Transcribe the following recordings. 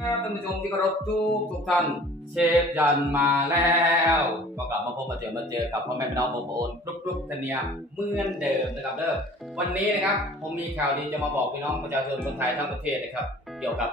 ครับท่านผู้ชมที่เคารพทุกทุกท่าน เชฟยันมาแล้วก็กลับมาพบมาเจอมาเจอกับพ่อแม่พี่น้องผมโอนกรุ๊ปกรุ๊ปทันเนียเหมือนเดิมนะครับเด้อวันนี้นะครับผมมีข่าวดีจะมาบอกพี่น้องประชาชนคนไทยทั้งประเทศนะครับ เกี่ยวกับ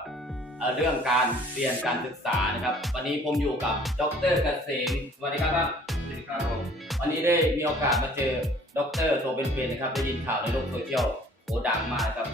เอ่อเรื่องการเรียนการศึกษานะครับ วันนี้ผมอยู่กับดรเกษมสวัสดีครับท่านสวัสดีครับผมวันนี้ได้มีโอกาสมาเจอดรตัวเป็นๆนะครับได้ยินข่าวในโลกโซเชียลโหดังมากนะครับ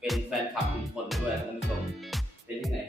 เป็นแฟนคลับลุงพลด้วยนะครับท่านผู้ชม เป็นที่ไหน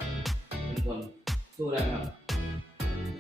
ลุงพลสู้ได้ไหมครับ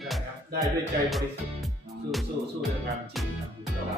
ได้ครับ ได้ด้วยใจบริสุทธิ์สู้สู้สู้ด้วยความจริงครับแต่ว่า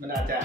มันอาจจะ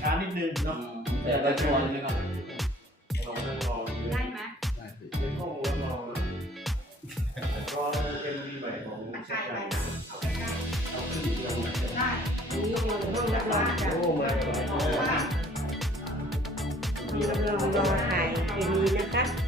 ช้านิดนึงอืเนาะมแต่ได้ชวนนะครับเราต้องรออยู่ได้ไหมได้สิเป็นข้อมูลรอรอเป็นปีใหม่ของตะชาไคร้ติไปเอาไปได้เอาขึ้นอีกแล้วนะได้มียกมือต้องรับรองจากโอ้มาหลายเพคราะนว่ามีรับรองรอถ่ายเคมีนะคะแต่ได้ที่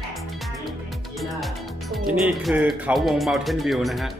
หน้า ที่นี่คือเขาวง Mountain View นะฮะ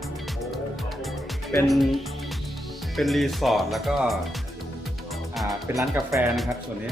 เป็นเป็นรีสอร์ทแล้วก็อ่าเป็นร้านกาแฟนะครับ ส่วนนี้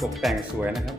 ตกแต่งสวยนะครับ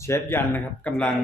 เชฟยันนะครับกำลัง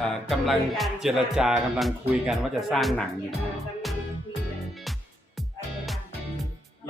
อ่ากำลังเจรจากำลังคุยกันว่าจะสร้างหนังอยู่นะกำลั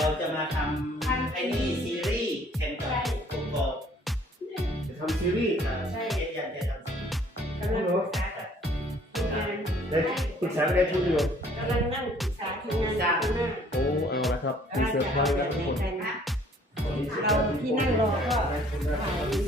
เราจะมาทำไอ้นี่ซีรีส์แข่งกับผมบอกจะทำซีรีส์นะใช่อยากจะทำซีรีส์กำลังปรึกษากับทีมงานได้ปรึกษาได้ทุกอยู่กำลังนั่งปรึกษาทีมงานอยู่ข้างหน้าโอ้เอาละครับมีเซอร์ไพรส์แล้วทุกคนเราที่นั่งรอก็ถ่ายที่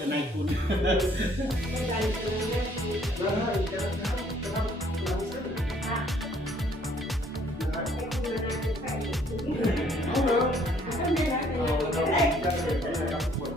จะในคุณไม่ได้กำลังนั่งคุยแล้วถ้าจะ เอาเหรอไม่ได้เอาเราไม่จะได้เห็นนะครับทุกคน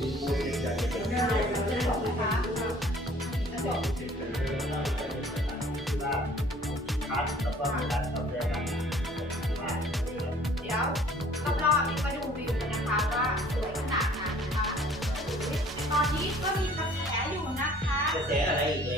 มีโปรเจกต์ใหญ่ไม่ได้เราได้บอกนะคะบอกเสร็จเลยว่าไปเป็นสถานที่ว่าคัดแล้วก็มีการทำแบบนั้นว่าเดี๋ยวรอบๆนี้มาดูวิวกันนะคะว่าสวยขนาดไหนนะคะ ตอนนี้ก็มีกระแสอยู่นะคะ กระแสอะไรอีกแล้วก็อย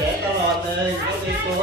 รู้ไงกระแสตลอดเลยไม่เป็นตัว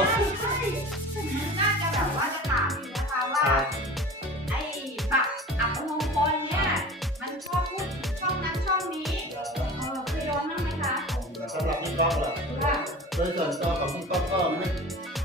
น่าจะแบบว่าจะถามอยู่นะคะว่าไอ้บัตรอัปมงคลเนี่ยมันชอบพูดช่องนั้นช่องนี้เออเคยโดนบ้างไหมคะสำหรับพี่ก้องเหรอโดยส่วนตัวของพี่ก้องก็ไม่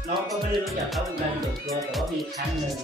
น้องก็ไม่ได้รู้จักเขาเป็นการส่วนตัวแต่ว่ามีครั้งหนึ่ง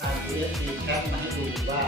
ทางเอสซีแคปมาให้ดูว่า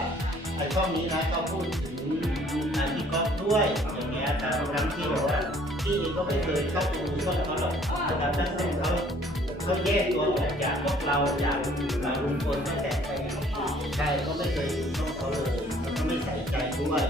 ไอ้ช่องนี้นะเขาพูดถึงอ่าพี่ก้องด้วยอย่างเงี้ยแต่ทั้งที่บอกว่า พี่เองก็ไม่เคยเข้าไปดูช่องเขาหรอกแต่ทั้งที่เขาเขาแยกตัวออกจากพวกเราจากจากลุงพลตั้งแต่ไปใช่ก็ไม่เคยดูช่องเขาเลยแล้วก็ไม่ใส่ใจด้วย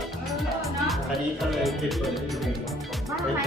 คราวนี้ก็เลยไปเปิดดูว่อะไร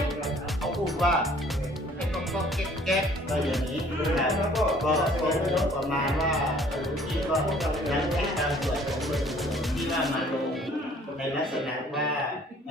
เขาพูดว่าไอ้ก็แก๊กแก๊กก็อย่างนี้นะก็ก็ก็ประมาณว่าที่ก็ยังคิดตามส่วน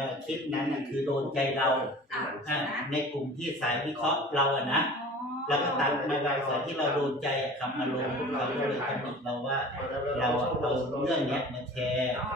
อ่อคลิปนั้นน่ะคือโดนใจเราอะอะนะในกลุ่มที่สายวิเคราะห์เราอะนะแล้วก็ตัดมาบางส่วนที่เราโดนใจอะกับอารมณ์เขาก็เลยตำหนิเราว่า เราอะเอาเรื่องเนี้ยมาแชร์ อ๋อ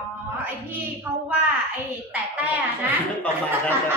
ไอ้ที่เขาว่าไอ้แต่แต่นะ ประมาณนั้นนะ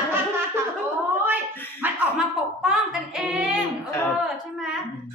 โอ้ยมันออกมาปกป้องกันเอง เออใช่ไหม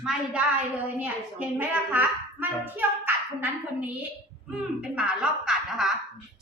ไม่ได้เลยเนี่ย เห็นไหมล่ะคะ มันเที่ยวกัดคนนั้นคนนี้ อืมเป็นหมารอบกัดนะคะ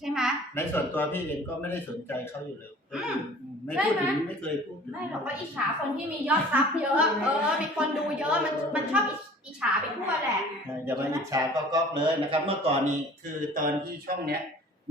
ใช่ไหม ในส่วนตัวพี่เองก็ไม่ได้สนใจเขาอยู่แล้วก็คืออืมไม่พูดถึงไม่เคยพูดถึงไม่หรอกว่าอิจฉาคนที่มียอดซับเยอะ เออ มีคนดูเยอะ มัน มันชอบอิจฉาไปทั่วแหละอ่าอย่ามาอิจฉาก็ก๊อกเลยนะครับ เมื่อก่อนนี้คือตอนที่ช่องเนี้ย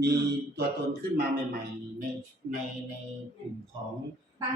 มีตัวตนขึ้นมาใหม่ๆ ในในในกลุ่มของ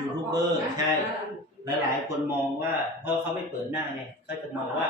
ยูทูบเบอร์ใช่ หลายๆ คนมองว่าเพราะเขาไม่เปิดหน้าไงเขาจะมองว่า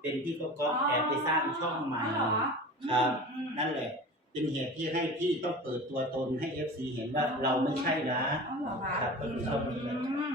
เป็นพี่ก็ก๊อกแอบไปสร้างช่องใหม่ อ๋อเหรอ ครับอืมนั่นแหละ เป็นเหตุที่ให้พี่ต้องเปิดตัวตนให้ FC เห็นว่าเราไม่ใช่นะอ๋อเหรอคะครับก็คือช่องนี้แหละอืม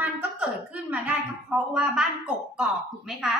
มันก็เกิดขึ้นมาได้ก็เพราะว่าบ้านกกกอกถูกไหมคะ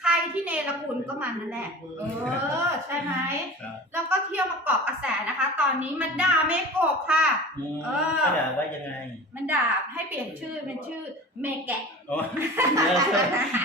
ใครที่เนรคุณก็มันนั่นแหละ เออ ใช่ไหม ครับ แล้วก็เที่ยวมาเกาะกระแสนะคะ ตอนนี้มันด่าเมโกะค่ะ อืมเออ เขาด่าว่ายังไงมันด่าให้เปลี่ยนชื่อเป็นชื่อเมแกะอ๋อ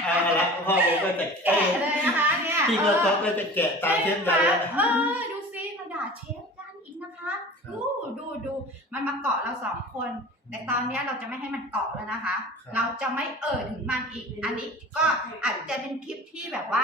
เอาละพ่อเองก็จะแกะแกะเลยนะคะเนี่ย พี่เอก็อก๊อกก็จะแกะตามเช่นกันแล้ว เออดูซิมาด่าเชฟกันอีกนะคะดูดูดูมันมาเกาะเราสองคน แต่ตอนเนี้ยเราจะไม่ให้มันเกาะแล้วนะคะ ครับ เราจะไม่เอ่ยถึงมันอีก อันนี้ก็อาจจะเป็นคลิปที่แบบว่า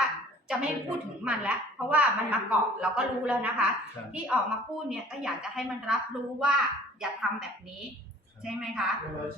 จะไม่พูดถึงมันแล้ว เพราะว่ามันมาเกาะเราก็รู้แล้วนะคะ ครับ ที่ออกมาพูดเนี่ยก็อยากจะให้มันรับรู้ว่าอย่าทำแบบนี้ ใช่ไหมคะ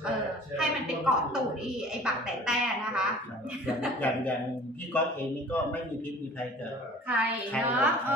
เออให้มันไปเกาะตูดอีไอ้บักแต่แต่นะคะครับอย่างอย่างอย่างพี่ก๊อฟเองนี่ก็ไม่มีพิษมีภัยเกิดใครเนาะเอ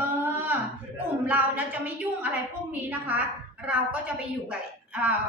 อกลุ่มเราเนี่ยจะไม่ยุ่งอะไรพวกนี้นะคะ เราก็จะไปอยู่กับเอ่อ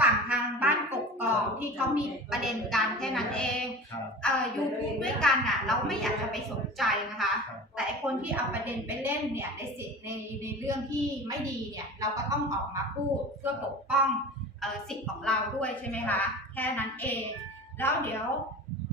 ฝั่งทางบ้านกกกอกที่เขามีประเด็นกันแค่นั้นเองครับเอ่อยูทูบด้วยกันอะ เราไม่อยากจะไปสนใจนะคะครับแต่ไอ้คนที่เอาประเด็นไปเล่นเนี่ยในสิทธิ์ในในเรื่องที่ไม่ดีเนี่ย เราก็ต้องออกมาพูดเพื่อปกป้องเอ่อ สิทธิ์ของเราด้วยใช่ไหมคะแค่นั้นเอง แล้วเดี๋ยว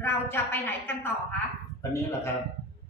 เราจะไปไหนกันต่อคะวันนี้เหรอครับ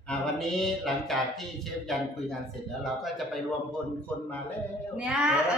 อ่าวันนี้หลังจากที่เชฟยันคุยงานเสร็จแล้วเราก็จะไปรวมพลคนมาแล้วเนี่ยเอ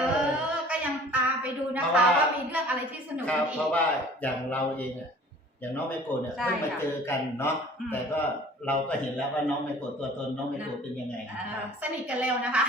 อ ก็ยังตามไปดูนะเพคะราะว่าว่ามีเรื่องอะไรที่สนุกครับอีเพกราะว่าอย่างเราเองอะ อย่างน้องไมโกะเนี่ยใช่เพิ่งมาค่ะเจอกันเนาะอืม แต่ก็เราก็เห็นแล้วว่าน้องไมโกะตัวตนน้องไมโกะเป็นยังไงอ่าครับสนิทกันเร็วนะคะ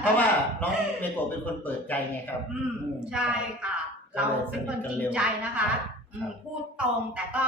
เพราะว่าน้องไมโกะเป็นคนเปิดใจไงครับ อืมอืมใช่ค่ะ เราเป็นคนจริงใจนะคะอืมพูดตรงแต่ก็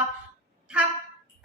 ถ้า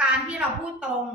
การที่เราพูดตรง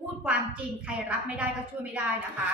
พูดความจริงใครรับไม่ได้ก็ช่วยไม่ได้นะคะ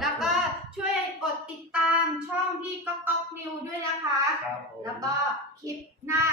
แล้วก็ช่วยกดติดตามช่องพี่ก๊อกก๊อกนิวด้วยนะคะ ครับผมแล้วก็คลิปหน้า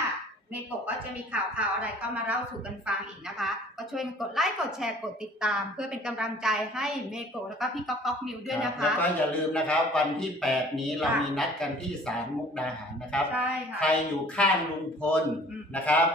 ในกบก็จะมีข่าวข่าวอะไรก็มาเล่าสู่กันฟังอีกนะคะ ก็ช่วยกดไลค์กดแชร์กดติดตาม เพื่อเป็นกำลังใจให้เมโกะแล้วก็พี่ก๊อกก๊อกนิวด้วยนะแล้วคะก็อย่าลืมนะครับ วันที่ 8 นี้เราค่ะมีนัดกันที่ศาลมุกดาหารนะครับใช่ค่ะใครอยู่ข้างลุงพลอืมนะครับ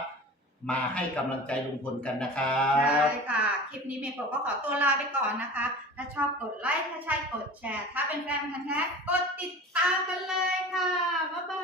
มาให้กำลังใจลุงพลกันนะครัใช่บค่ะ คลิปนี้เมโกะก็ขอตัวลาไปก่อนนะคะ ถ้าชอบกดไลค์ถ้าใช่กดแชร์ ถ้าเป็นแฟนพันธ์แท้กดติดตามกันเลยค่ะบ๊ายบา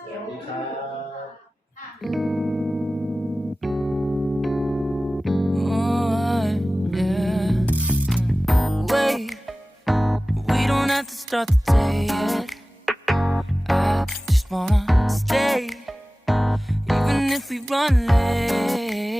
ยสวัสดีครับ start the day yet. I just wanna stay, even if we run late.